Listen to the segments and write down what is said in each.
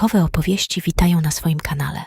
bajkowe opowieści witają na swoim kanale.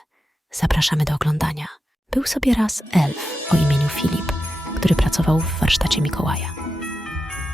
Zapraszamy do oglądania. Był sobie raz elf o imieniu Filip, który pracował w warsztacie Mikołaja.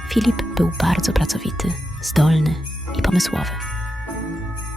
Filip był bardzo pracowity, zdolny i pomysłowy.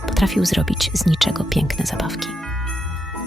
Potrafił zrobić z niczego piękne zabawki.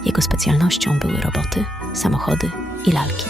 Jego specjalnością były roboty, samochody i lalki.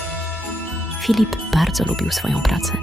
Filip bardzo lubił swoją pracę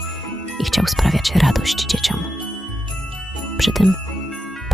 i chciał sprawiać radość dzieciom. Przy tym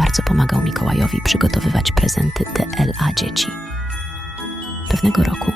bardzo pomagał Mikołajowi przygotowywać prezenty DLA dzieci. Pewnego roku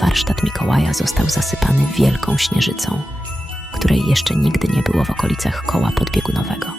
warsztat Mikołaja został zasypany wielką śnieżycą, której jeszcze nigdy nie było w okolicach koła podbiegunowego.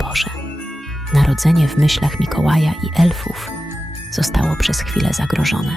Boże, narodzenie w myślach Mikołaja i elfów zostało przez chwilę zagrożone.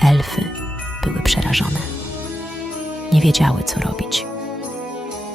Elfy były przerażone. Nie wiedziały, co robić.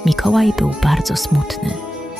Mikołaj był bardzo smutny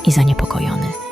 i zaniepokojony.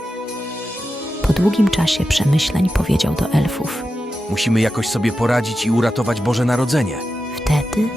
Długim czasie przemyśleń powiedział do elfów. Musimy jakoś sobie poradzić i uratować Boże Narodzenie. Wtedy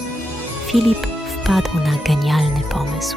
Filip wpadł na genialny pomysł.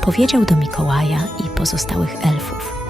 Powiedział do Mikołaja i pozostałych elfów.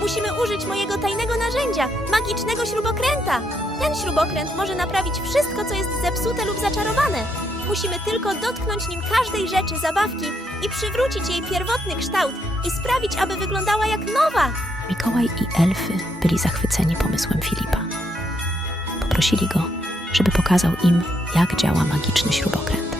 Musimy użyć mojego tajnego narzędzia magicznego śrubokręta. Ten śrubokręt może naprawić wszystko, co jest zepsute lub zaczarowane. Musimy tylko dotknąć nim każdej rzeczy, zabawki i przywrócić jej pierwotny kształt i sprawić, aby wyglądała jak nowa. Mikołaj i elfy byli zachwyceni pomysłem Filipa. Poprosili go, żeby pokazał im, jak działa magiczny śrubokręt.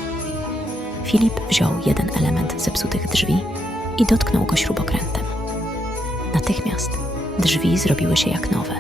Filip wziął jeden element zepsutych drzwi i dotknął go śrubokrętem. Natychmiast drzwi zrobiły się jak nowe.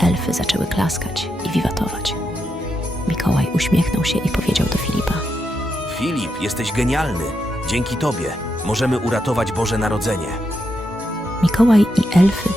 Elfy zaczęły klaskać i wiwatować. Mikołaj uśmiechnął się i powiedział do Filipa: Filip, jesteś genialny. Dzięki Tobie możemy uratować Boże Narodzenie. Mikołaj i elfy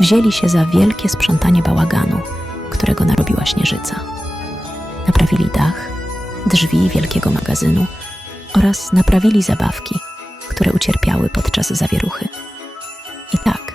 wzięli się za wielkie sprzątanie bałaganu, którego narobiła śnieżyca. Naprawili dach, drzwi wielkiego magazynu oraz naprawili zabawki, które ucierpiały podczas zawieruchy. I tak,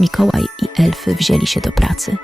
Mikołaj i elfy wzięli się do pracy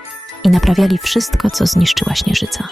i naprawiali wszystko, co zniszczyła śnieżyca.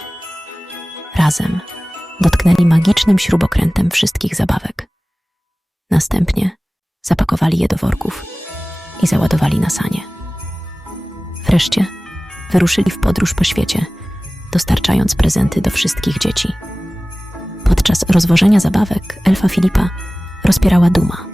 Razem dotknęli magicznym śrubokrętem wszystkich zabawek. Następnie zapakowali je do worków i załadowali na sanie. Wreszcie wyruszyli w podróż po świecie, dostarczając prezenty do wszystkich dzieci. Podczas rozwożenia zabawek elfa Filipa rozpierała duma.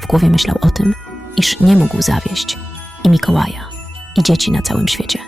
W głowie myślał o tym, iż nie mógł zawieść i Mikołaja, i dzieci na całym świecie.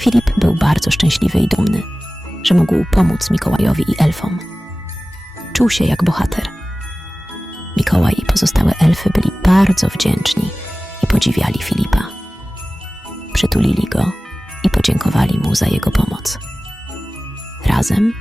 Filip był bardzo szczęśliwy i dumny, że mógł pomóc Mikołajowi i elfom. Czuł się jak bohater – Mikołaj i pozostałe elfy byli bardzo wdzięczni i podziwiali Filipa. Przytulili go i podziękowali mu za jego pomoc. Razem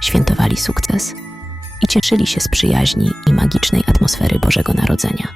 świętowali sukces i cieszyli się z przyjaźni i magicznej atmosfery Bożego Narodzenia.